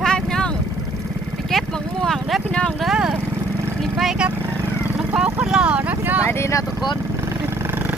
พาพี่น้องไปเก็บมะม่วงเด้อพี่น้องเด้อนี่ไปกับน้องเปาคนหล่อเนาะพี่น้องไปดีนะทุกคน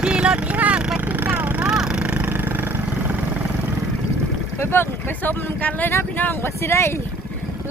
ขี่รถอีห่างไปคือเก่าเนาะไปเบิ่งไปชมนำกันเลยนะพี่น้องว่าสิได้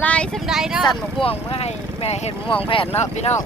ลายสำใดเนาะสั่นมะม่วงเมื่อให้แม่เห็นมะม่วงแผ่นเนาะพี่น้อง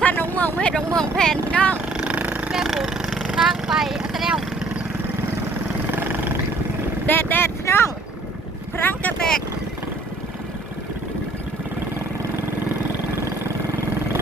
ท่านน้องเมืองไม่เห็นน้องเมืองแผ่นพี่น้องแม่บุกทางไปอัตแนวแดดแดดพี่น้องพลังกระแตก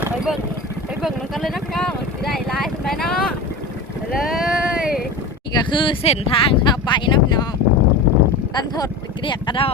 ไปเบิ่งไปเบิ่งมันกันเลยนะพี่น้องสิได้ลายสบายเนาะไปเลยนี่ก็คือเส้นทางทางไปนะพี่น้องตันทดเกลียกกระดอ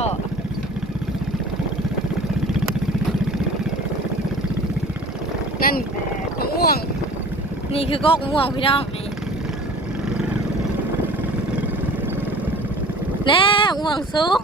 นั่นมะม่วง นี่คือกอกม่วงพี่น้องนี่แน่ม่วงสุก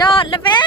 จอดแล้วเป้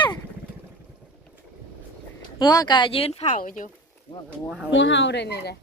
ง่วงก็ยืนเผาอยู่ ม่วงคืองัวเห่างูเห่าเลยนี่แหละ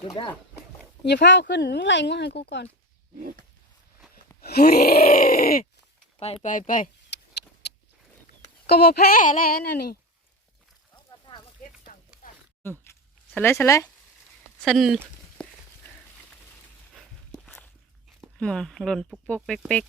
จุดได้อย่าเผาขึ้นมึงไล่งูให้กูก่อนหุยไปไปไปก็บอแพ้แล้วนะนี่สเลยสเลยสันมาหล่นปุกปุกเป๊กเป๊ก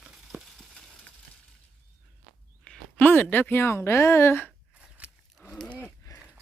มืดเด้อพี่น้องเด้อ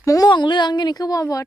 มงม่วงเรื่องอยู่นี่คือบ่บด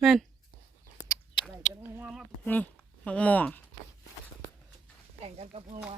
แม่นไล่กันงัวมานี่มะม่วงแข่งกันกับงัว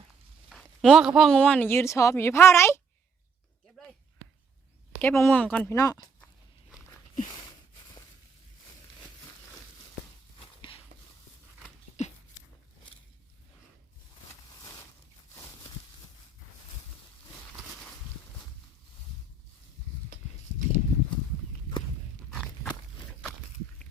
ง่วงกับพ่อง่วงนี่ยืนชอบอยู่ผ้าไรเก็บเลยเก็บมะม่วงก่อนพี่น้อง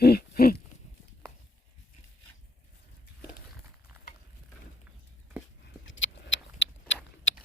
เฮ้ยเฮ้ย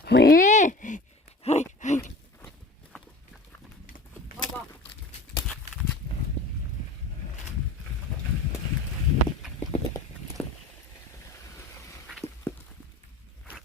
เฮ้ยเ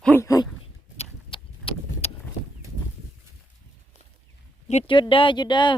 ฮ้ยเฮ้ยหยุดหยุดเด้อหยุดเด้อ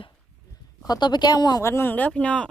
ขอตัวไปแก้ง่วงกันมึงเด้อพี่น้อง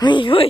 เฮ้ย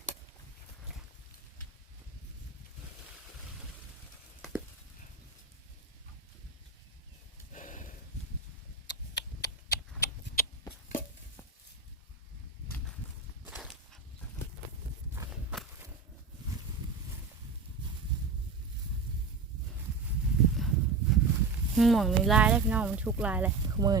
มันหม่วงในลายแล้วพี่น้องมันชุกลายเลยขโมย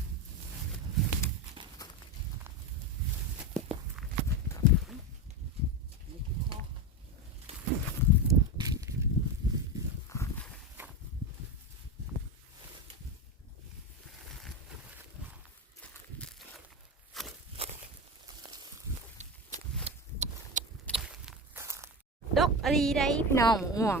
ดกอะไรได้พี่น้องม่วง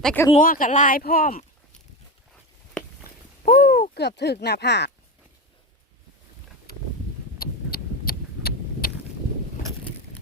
แต่ก็งัวกับลายพร้อม กือบถึกหน้าผาก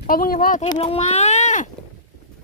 พอมึงอย่าพ่อทิมลงมา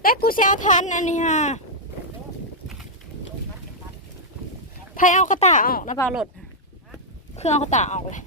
แต่กูเสียทันอันนี้ฮะไพเอากระตาออกนะเปล่ารถคือเอากระตาออกเลย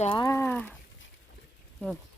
จ้าอืม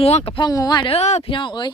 งัวกับพ่องัวเด้อพี่น้องเอ้ย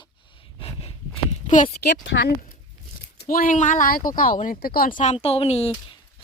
เพื่อสเก็บทันงัวแหงมาลายกว่าเก่าวันนี้แต่ก่อนสามโตวันนี้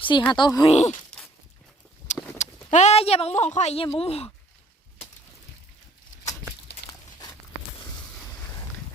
สี่ห้าโตเฮ้ยเฮ้ยเยียบบังม่วงข่อยเยียบบังม่วง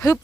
ฮึบ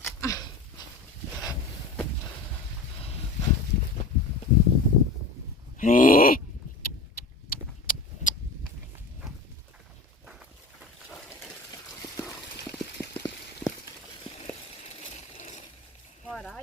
พ่ด้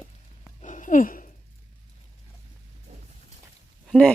เด้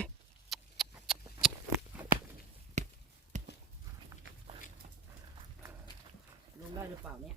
ลงได้หรือเปล่าเนี่ย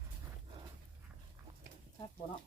ชักบนเนาะ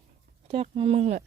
จักมึงแหละ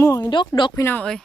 ม่วงดกดกพี่น้องเอ้ย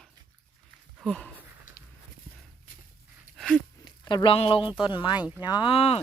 กำลังลงต้นไม้พี่น้อง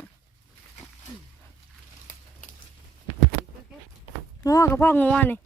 งัวกับพ่องัวนี่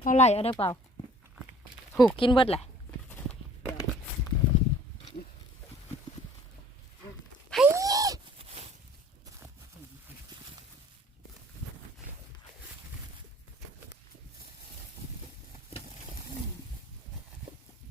เท่าไหร่เอาได้เปล่า หูกินเบิดแหละเฮ้ย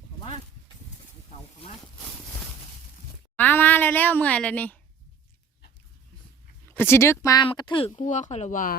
เข้ามาเอาเขาเข้ามา มามา แล้วเมื่อยแล้วนี่พอสิดึกมามันก็ถือกัวเขาละวา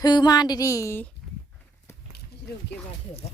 ถือมาดีไม่ใช่ดูเก็บมาเถอะวะ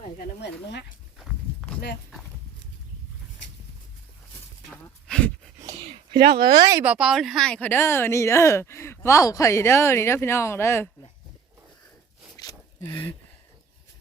เหมือนกันนะเหมือนมึงนะเร็วหา ๆ พี่น้องเอ้ยเบาๆให้เขาเด้อนี่เด้อเว้าข่อยเด้อนี่เด้อพี่น้องเด้อ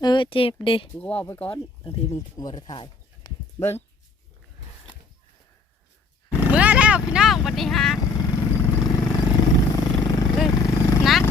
เออเจ็บดิมึงก็ว่าไปก่อนบางทีมึงบริถ่ายเบิ้งเมื่อแล้วพี่น้องวันนี้ฮะเอ้ยนัก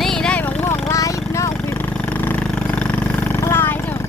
นี่ได้บังม่วงลายพี่น้องพี่ลายเถอะ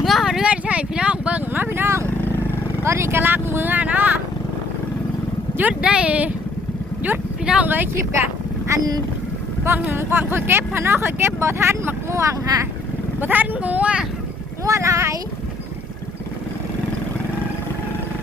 เมื่อเรื่อนใช่พี่น้องเบิ่งเนาะพี่น้อง ตอนนี้กำลังมือเนาะห ยุดได้หยุดพี่น้องเลยคลิปกะอันฟังฟังเคยเก็บพะเนาะเคยเก็บบ่ทันหมักม่วงฮะบ่ทันงัวงัวลาย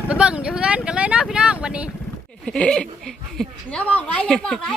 ไปเบิ่งอยู่เพื่อนกันเลยเนาะพี่น้องวันนี้อย่าบอกไรอย่าบอกไร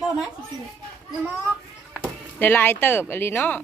บอกนะสิกินอย่ามอกได้หลายเติบอะไรเนาะ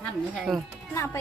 ท่านไม่ใช่เออหน้าไป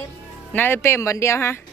น่าจะเป็นวันเดียวฮะมันจะเบิดซ้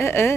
เออเออ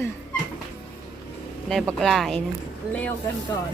ได้บักหลายนะเร็วกันก่อน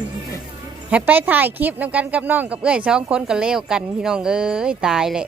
ให้ไปถ่ายคลิปนำกันกับน้องกับเอ้อยสองคนก็เลี้ยวกันพี่น้องเอ้ยตายแหละ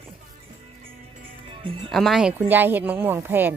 เอามาให้คุณยายเห็ดมังม่วงแผ่น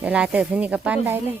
เวลาเติบเท่านี้ก็ปั้นได้เลย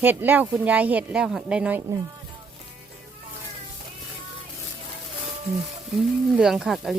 เห็ดแล้วคุณยายเห็ดแล้วหักได้น้อยหนึ่งอืมอืมเหลืองคักอะไร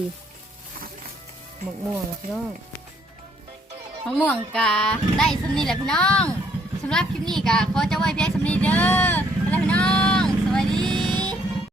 มังม่วงพี่น้องำ มะม่วงกาได้สำนีแหละพี่น้องสำหรับคลิปนี้กะขอจะไว้เพียงสำนีเด้อแล้วพี่น้อง